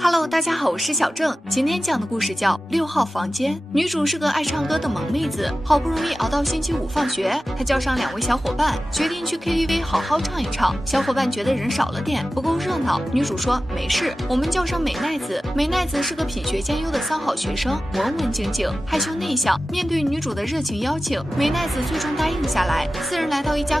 Hello，大家好，我是小郑。今天讲的故事叫《六号房间》。女主是个爱唱歌的萌妹子，好不容易熬到星期五放学，她叫上两位小伙伴，决定去 KTV 好好唱一唱。小伙伴觉得人少了点，不够热闹。女主说没事，我们叫上美奈子。美奈子是个品学兼优的三好学生，文文静静，害羞内向。面对女主的热情邀请，美奈子最终答应下来。四人来到一家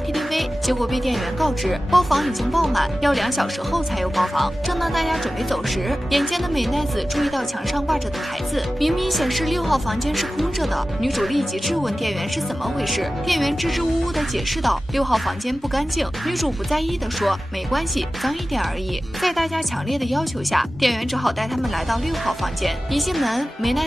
KTV，结果被店员告知包房已经爆满，要两小时后才有包房。正当大家准备走时，眼尖的美奈子注意到墙上挂着的牌子，明明显示六号房间是空着的。女主立即质问店员是怎么回事，店员支支吾吾的解释道：“六号房间不干净。”女主不在意的说：“没关系，脏一点而已。”在大家强烈的要求下，店员只好带他们来到六号房间。一进门，美奈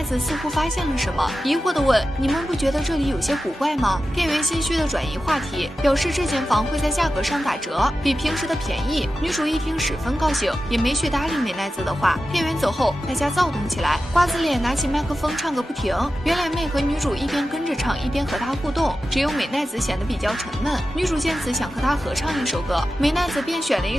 子似乎发现了什么，疑惑的问：“你们不觉得这里有些古怪吗？”店员心虚的转移话题，表示这间房会在价格上打折，比平时的便宜。女主一听十分高兴，也没去搭理美奈子的话。店员走后，大家躁动起来。瓜子脸拿起麦克风唱个不停。圆脸妹和女主一边跟着唱，一边和她互动。只有美奈子显得比较沉闷。女主见此，想和她合唱一首歌，美奈子便选了一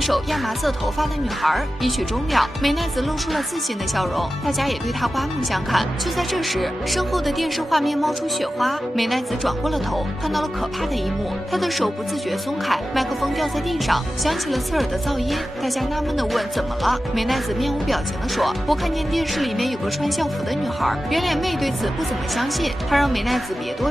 首《亚麻色头发的女孩》。一曲终了，美奈子露出了自信的笑容，大家也对她刮目相看。就在这时，身后的电视画面冒出雪花，美奈子转过了头，看到了可怕的一幕，她的手不自觉松开，麦克风掉在地上，响起了刺耳的噪音。大家纳闷的问：“怎么了？”美奈子面无表。情的说，我看见电视里面有个穿校服的女孩。圆脸妹对此不怎么相信，她让美奈子别多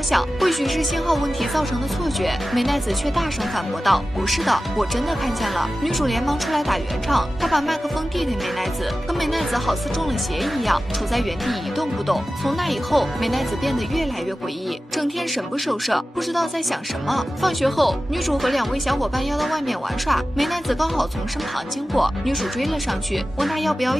想，或许是信号问题造成的错觉。美奈子却大声反驳道：“不是的，我真的看见了。”女主连忙出来打圆场，她把麦克风递给美奈子，可美奈子好似中了邪一样，处在原地一动不动。从那以后，美奈子变得越来越诡异，整天神不守舍，不知道在想什么。放学后，女主和两位小伙伴要到外面玩耍，美奈子刚好从身旁经过，女主追了上去，问她要不要。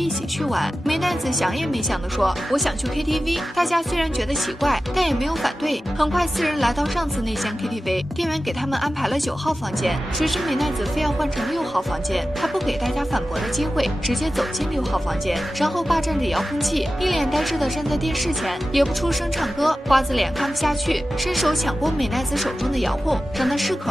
一起去玩，美奈子想也没想的说：“我想去 KTV。”大家虽然觉得奇怪，但也没有反对。很快，四人来到上次那间 KTV，店员给他们安排了九号房间，谁知美奈子非要换成六号房间，她不给大家反驳的机会，直接走进六号房间，然后霸占着遥控器，一脸呆滞的站在电视前，也不出声唱歌。瓜子脸看不下去，伸手抢过美奈子手中的遥控，让她适可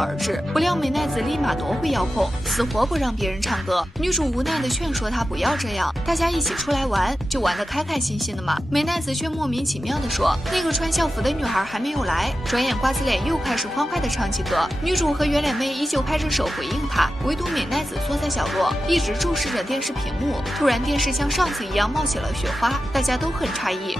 而止。不料美奈子立马夺回遥控，死活不让别人唱歌。女主无奈的劝说她不要这样。大家一起出来玩，就玩得开开心心的嘛。美奈子却莫名其妙的说：“那个穿校服的女孩还没有来。”转眼瓜子脸又开始欢快的唱起歌，女主和圆脸妹依旧拍着手回应她，唯独美奈子坐在角落，一直注视着电视屏幕。突然，电视像上次一样冒起了雪花，大家都很诧异，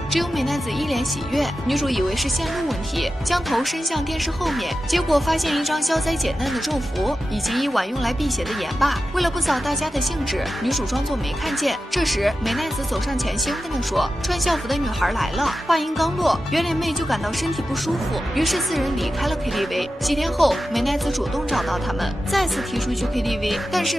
只有美奈子一脸喜悦。女主以为是线路问题，将头伸向电视后面，结果发现一张消灾解难的咒符，以及一碗用来辟邪的盐巴。为了不扫大家的兴致，女主装作没看见。这时，美奈子走上前，兴奋地说：“穿校服的女孩来了。”话音刚落，圆脸妹就感到身体不舒服，于是四人离开了 KTV。几天后，美奈子主动找到他们，再次提出去 KTV，但是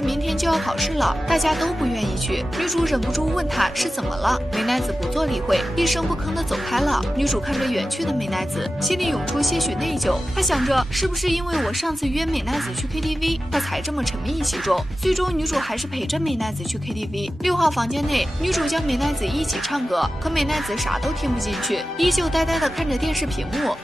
明天就要考试了，大家都不愿意去。女主忍不住问她是怎么了，美奈子不做理会，一声不吭地走开了。女主看着远去的美奈子，心里涌出些许内疚。她想着，是不是因为我上次约美奈子去 KTV，她才这么沉迷其中？最终，女主还是陪着美奈子去 KTV。六号房间内。女主将美奈子一起唱歌，可美奈子啥都听不进去，依旧呆呆地看着电视屏幕。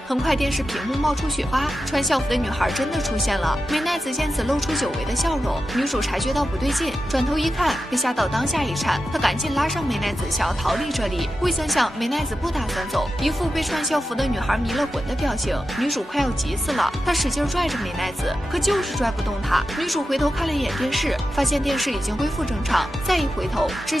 很快，电视屏幕冒出雪花，穿校服的女孩真的出现了。美奈子见此露出久违的笑容。女主察觉到不对劲，转头一看，被吓到当下一颤，她赶紧拉上美奈子，想要逃离这里。未曾想，美奈子不打算走，一副被穿校服的女孩迷了魂的表情。女主快要急死了，她使劲拽着美奈子，可就是拽不动她。女主回头看了一眼电视，发现电视已经恢复正常。再一回头，只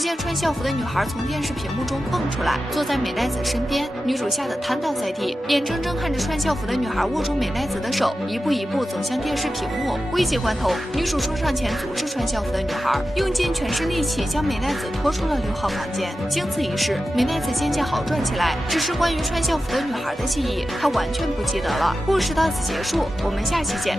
见穿。校服的女孩从电视屏幕中蹦出来，坐在美奈子身边。女主吓得瘫倒在地，眼睁睁看着穿校服的女孩握住美奈子的手，一步一步走向电视屏幕。危急关头，女主冲上前阻止穿校服的女孩，用尽全身力气将美奈子拖出了六号房间。经此一事，美奈子渐渐好转起来，只是关于穿校服的女孩的记忆，她完全不记得了。故事到此结束，我们下期见，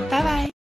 拜拜。